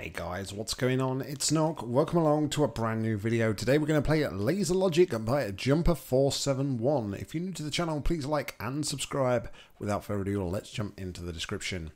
Hey guys, what's going on? It's Nock. Welcome along to a brand new video. Today we're going to play Laser Logic by Jumper471. If you're new to the channel, please like and subscribe. Without further ado, let's jump into the description.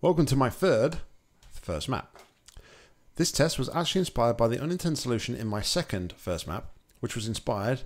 Welcome to my third, first map. This test was actually inspired by the unintended solution in my second first map, which was inspired,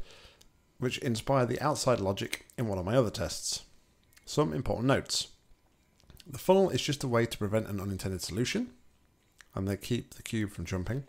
which inspired the outside logic in one of my other tests. Some important notes. The funnel is just a way to prevent an unintended solution and they keep the cube from jumping.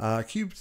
Uh, cube,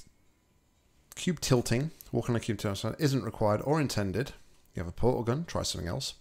cube tilting, walking on a cube tilting isn't required or intended. You have a portal gun, try something else.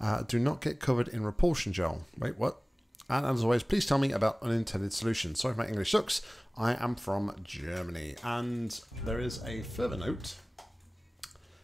Uh, do not get covered in repulsion gel. Wait, what? And as always, please tell me about unintended solutions. Sorry if my English sucks. I am from Germany. And there is a further note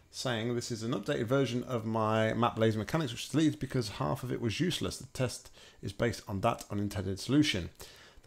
saying this is an updated version of my map laser mechanics, which deleted because half of it was useless. The test is based on that unintended solution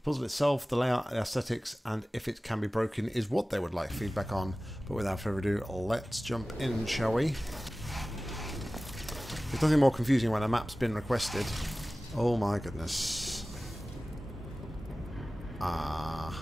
puzzle itself, the layout, the aesthetics, and if it can be broken is what they would like feedback on. But without further ado, let's jump in, shall we? There's nothing more confusing when a map's been requested. Oh my goodness. Ah.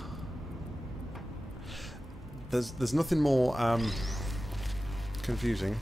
There's there's nothing more um, confusing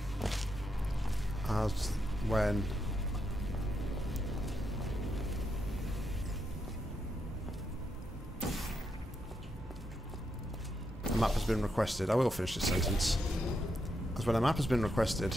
as when map has been requested. I will finish this sentence. As when a map has been requested,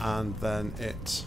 and then it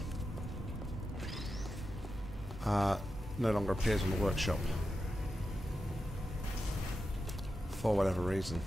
uh, no longer appears on the workshop for whatever reason.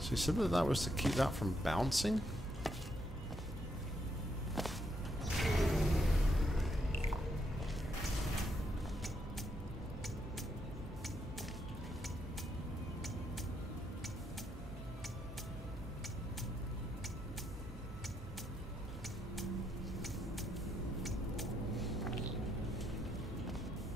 So you said that that was to keep that from bouncing?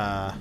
Uh,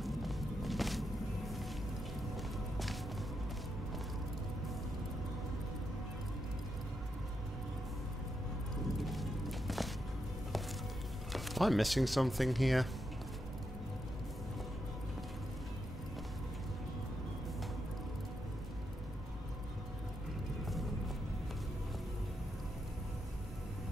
am I missing something here?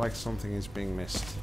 Like something is being missed.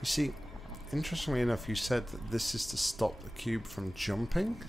You see, interestingly enough, you said that this is to stop the cube from jumping.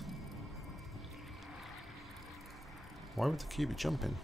Why would the cube be jumping?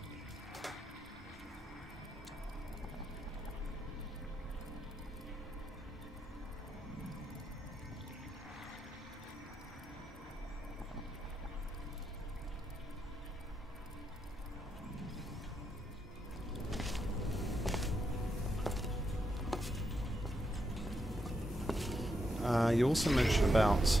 Uh, you also mentioned about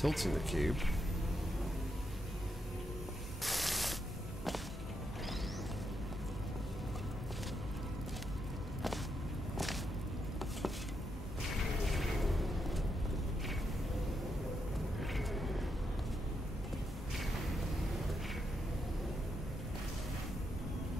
tilting the cube.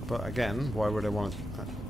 But again, why would I want to...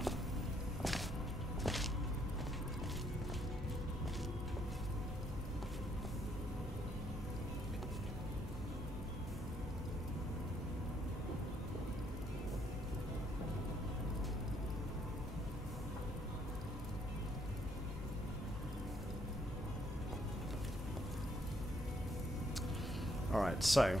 so...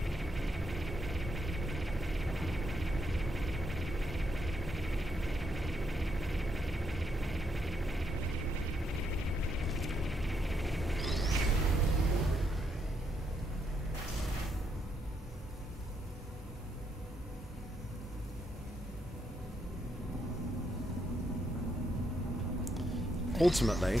ultimately,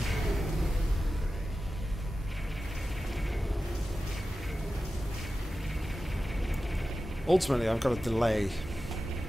ultimately I've got to delay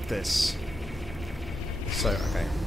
this. So, okay.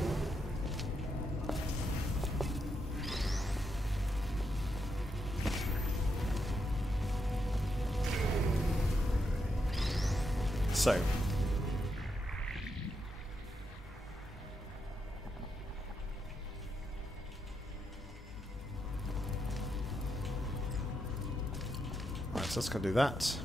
Let's go do that.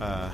Uh,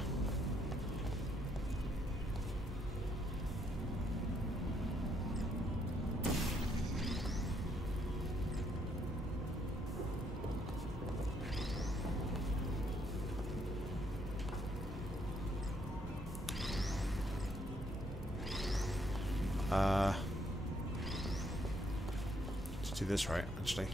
do this right, actually.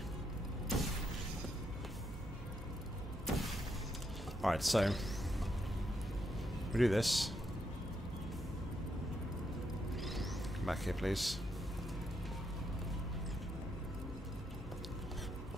Alright, so we do this. Come back here, please.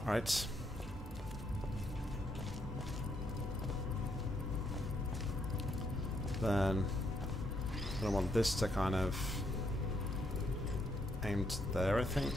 Alright. Then I want this to kind of aimed there, I think.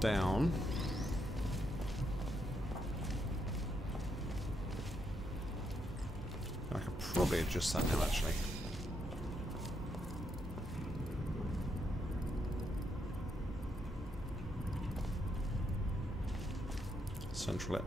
Down. I could probably adjust that now, actually. Central it.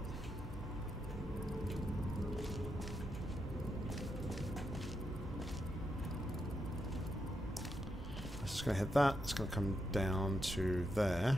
It's going to hit that. It's going to come down to there.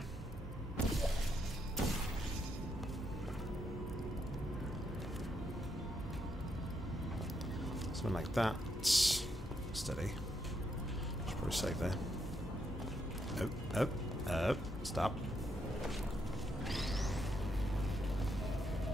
That. Steady. Should probably save there. Oh, oh, oh, stop.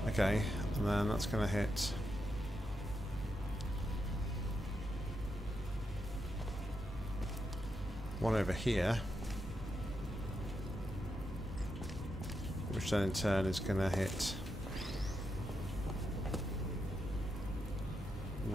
Okay, and then that's going to hit... One over here. Which then in turn is going to hit...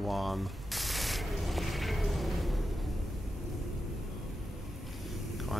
One...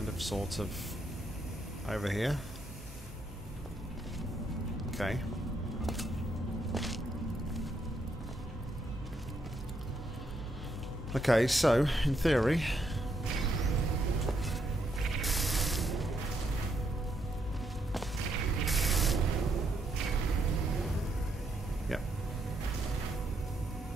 Kind of, sort of... Over here. Okay. Okay, so, in theory...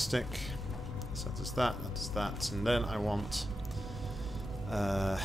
Fantastic. So that does that, that does that, and then I want... Uh,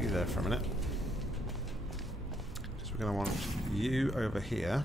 you there for a minute. Because we're going to want you over here.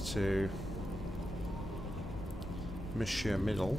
To Monsieur Middle.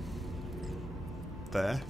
There.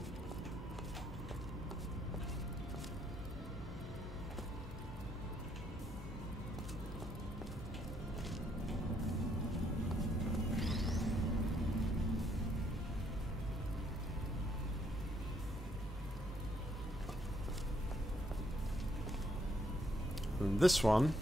And this one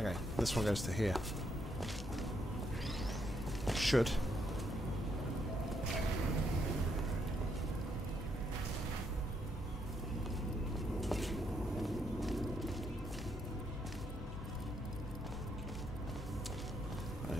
Okay, this one goes to here. Should.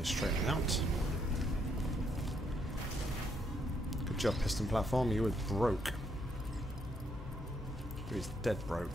Straighten out. Good job, piston platform. You were broke. He's dead broke.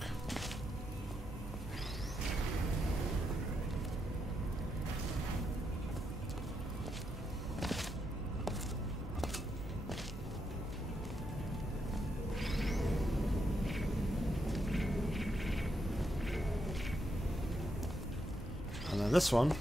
This one,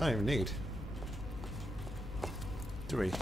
I don't even need. We?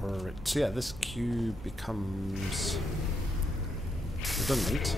Or so yeah, this cube becomes redundant.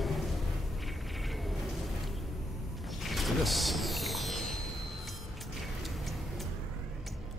Let's do this.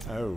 Oh.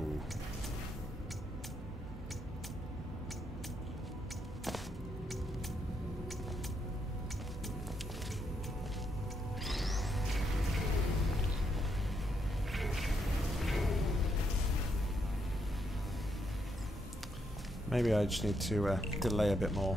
Maybe I just need to uh, delay a bit more.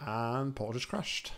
And Paul just crashed.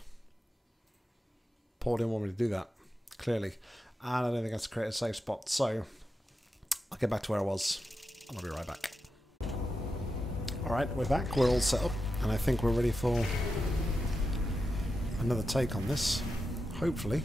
Paul didn't want me to do that, clearly. And I don't think that's create a safe spot, so I'll get back to where I was. And I'll be right back. Alright, we're back. We're all set up. And I think we're ready for another take on this. Hopefully.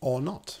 Or not.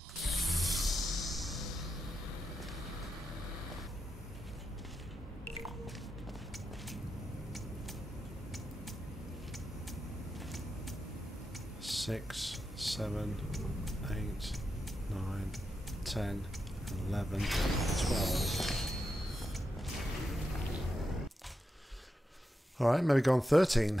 10, maybe go on 13. And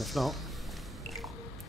if not,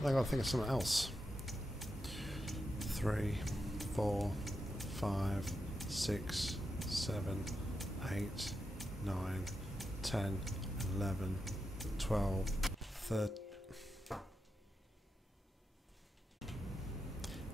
then I gotta think of something else. Three, four, five, six, seven, eight, nine, ten, eleven, twelve, thirteen.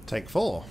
Take four.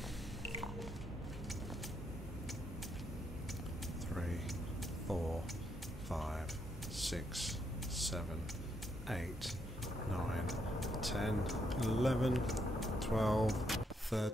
12, 13.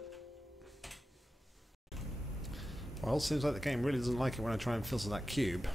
Well, seems like the game really doesn't like it when I try and filter that cube.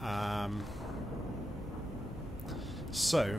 Um, so,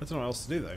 I don't know what else to do though.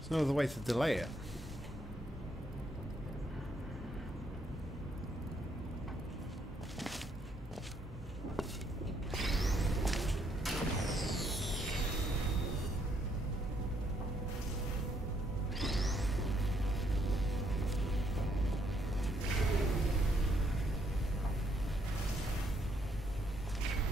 There's no other way to delay it.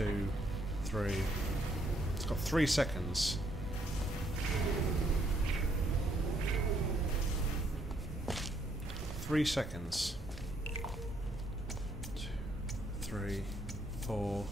Two, three. It's got three seconds. three seconds. Two, three, four,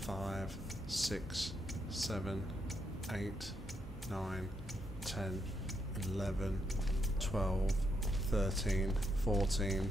five, six, seven, eight, nine, ten, eleven, twelve, thirteen, fourteen.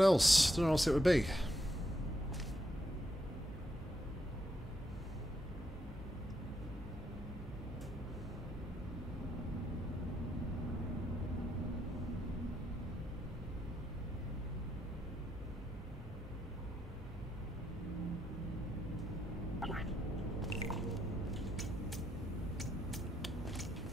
What else. Don't know what else it would be.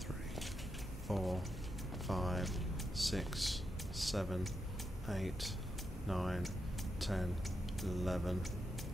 Three, four, five, six, seven, eight, nine, ten, eleven,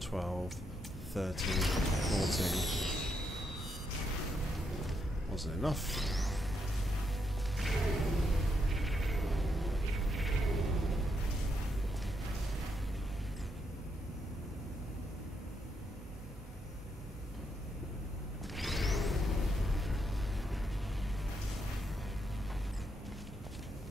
twelve, thirteen, fourteen. Wasn't enough.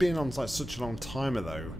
Being on like such a long timer though,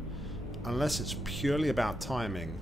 unless it's purely about timing.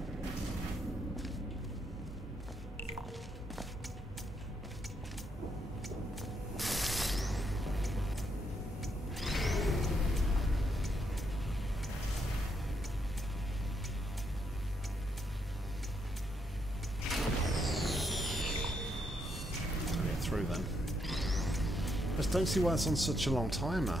Don't see why it's on such a long timer.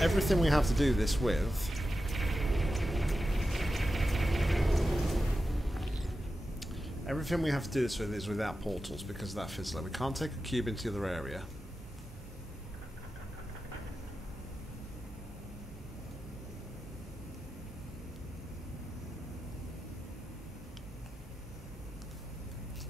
Everything we have to do this with Everything we have to do this with is without portals because of that fizzler. We can't take a cube into the other area.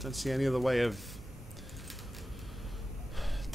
Don't see any other way of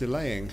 delaying.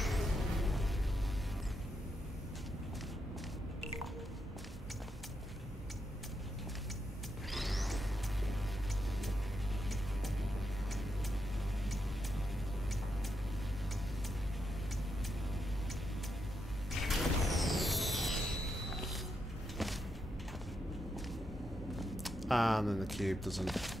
Ah, and then the cube doesn't.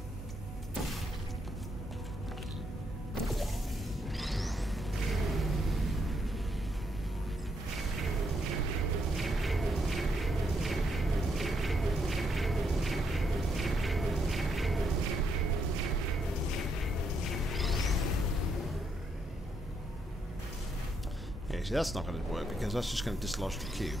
That's not going to work because that's just going to dislodge the cube.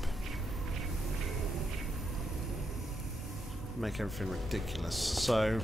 Make everything ridiculous. So...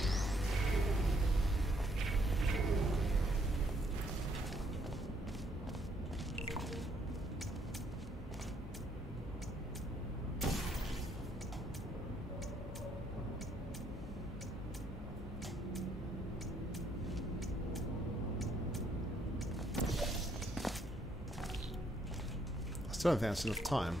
don't think that's enough time.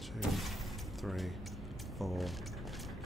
Two, three, four,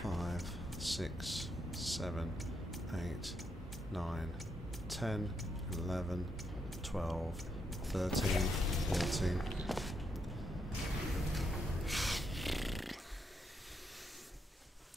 five, six, seven, eight, nine, ten, eleven, twelve, thirteen, fourteen.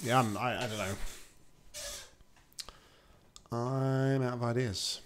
Yeah, I'm, I, I don't know. I'm out of ideas.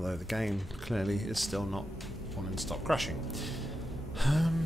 Although the game clearly is still not wanting to stop crashing. Um,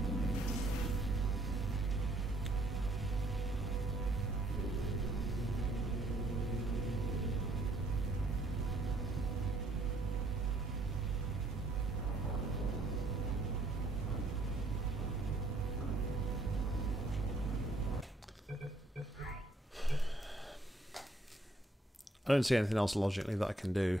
don't see anything else logically that I can do.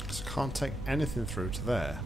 I can't take anything through to there.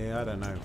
Yeah, I don't know.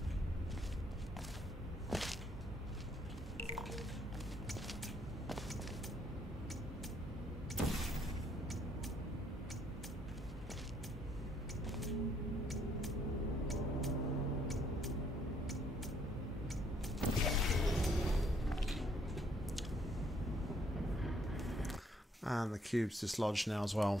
And the cube's dislodged now as well.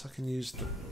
Unless I can use the...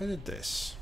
I did this.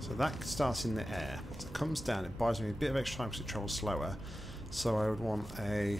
So that starts in the air. So it comes down, it buys me a bit of extra time because it travels slower. So I would want a...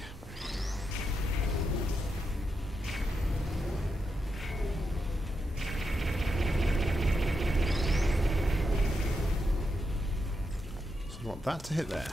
So I want that to hit there.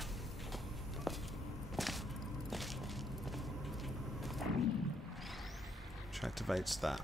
Which activates that.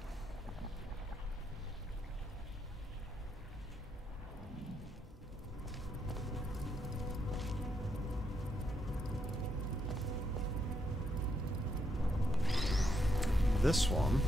This one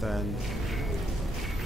then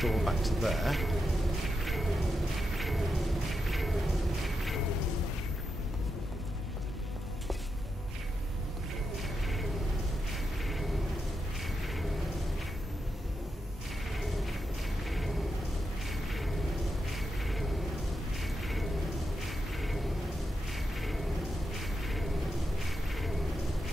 draw back to there.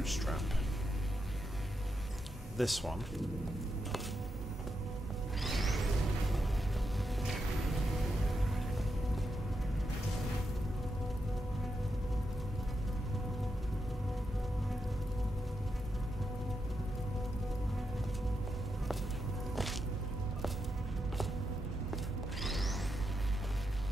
Bootstrap this one.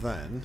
Then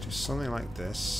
do something like this.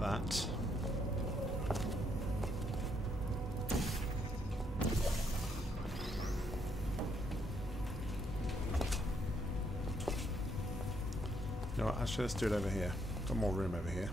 That. You know what, actually let's do it over here. Got more room over here.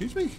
Excuse me?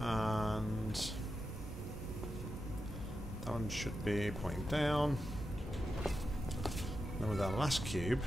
And that one should be pointing down. Then with our last cube,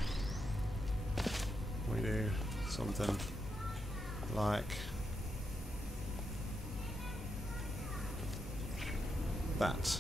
we do something like that.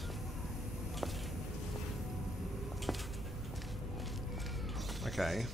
Okay.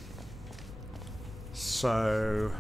So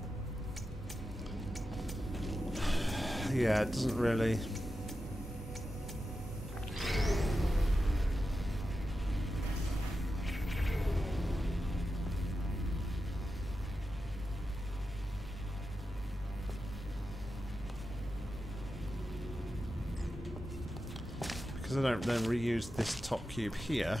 don't then reuse this top cube here.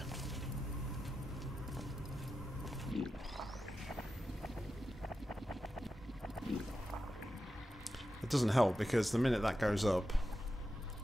It doesn't help because the minute that goes up,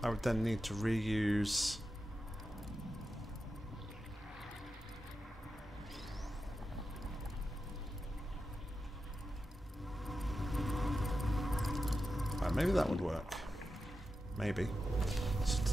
I would then need to reuse...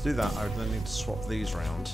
do that, I would then need to swap these round.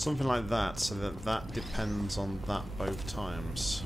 Something like that, so that that depends on that both times.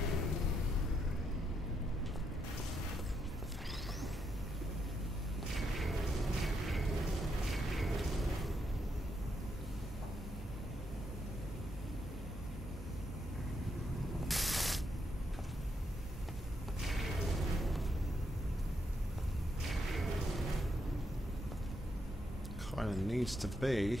Kind of needs to be.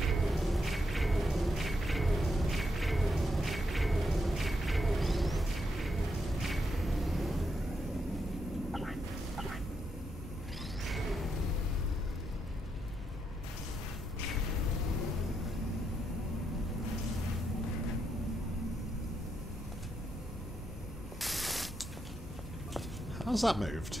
How's that moved?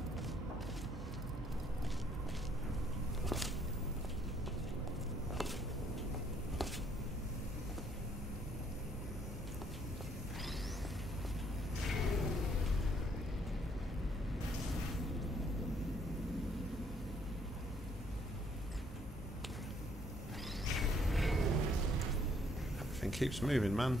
Keeps moving, man.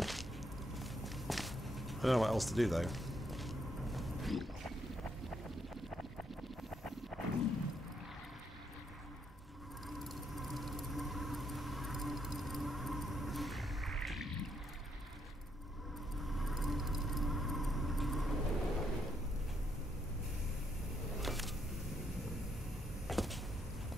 I don't know what else to do though.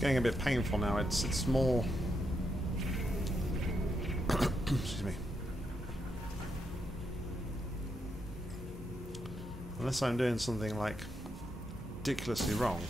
Getting a bit painful now. It's it's more. Excuse me. Unless I'm doing something like ridiculously wrong.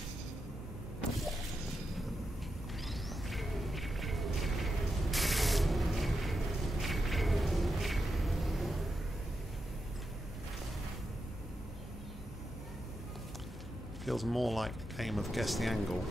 Feels more like a game of guess the angle.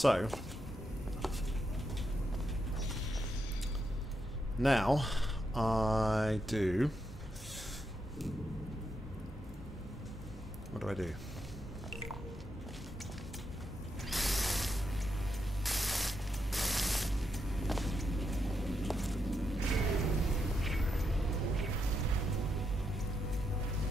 So.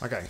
Okay.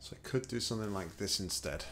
So I could do something like this instead.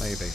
Maybe.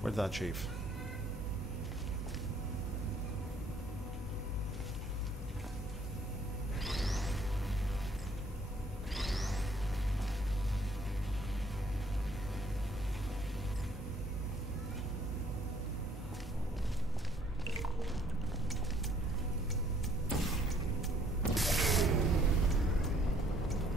Where'd that chief?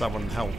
That help.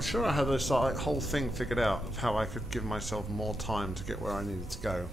I'm sure I had this like, whole thing figured out of how I could give myself more time to get where I needed to go.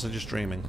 Or was I just dreaming?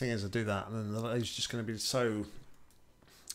Thing is, I do that, and then the lady's just going to be so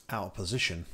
out of position.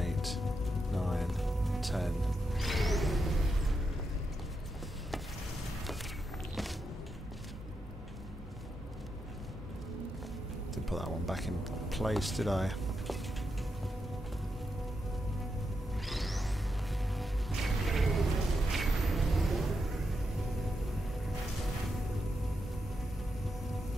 Eight, nine, ten. Didn't put that one back in place, did I?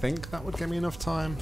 Think that would give me enough time.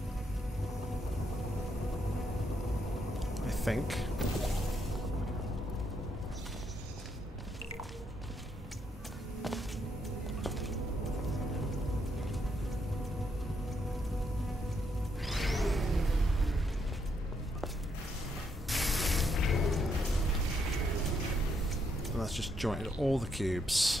All the cubes.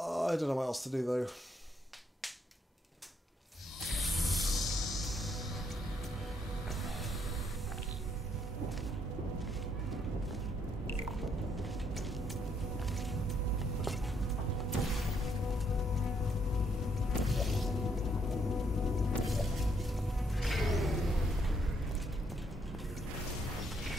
I don't know what else to do though.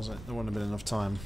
Wasn't. There wouldn't have been enough time.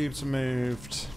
Are moved.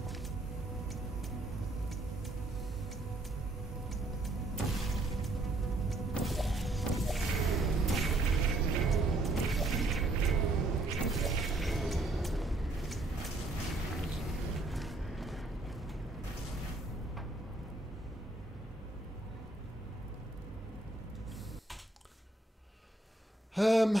Um,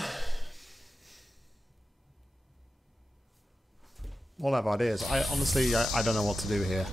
all I have ideas. I honestly, I, I don't know what to do here.